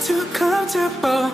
too comfortable.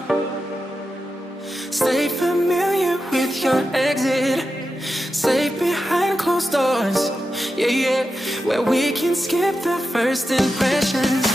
Stay familiar with your exit. Safe behind closed doors. Yeah, yeah. Where we can skip the first impressions.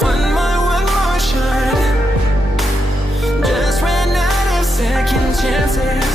One more, one more shot. Just ran out of second chances.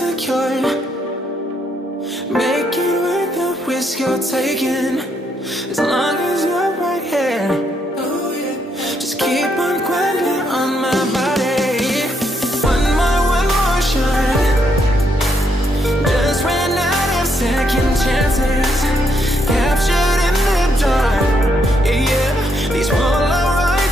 Insecure. Make it worth the risk you're taking. As long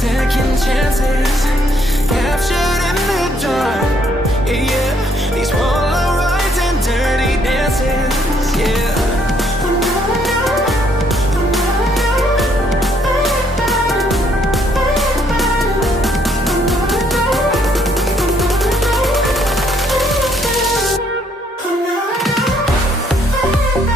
second chances.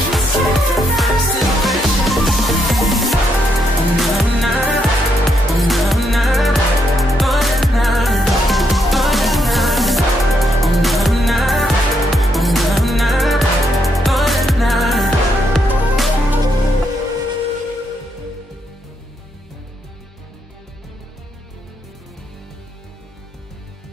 Still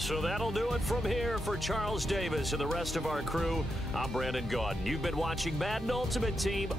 So that'll do it from here for Charles Davis and the rest of our crew. I'm Brandon Gaudin. You've been watching Madden Ultimate Team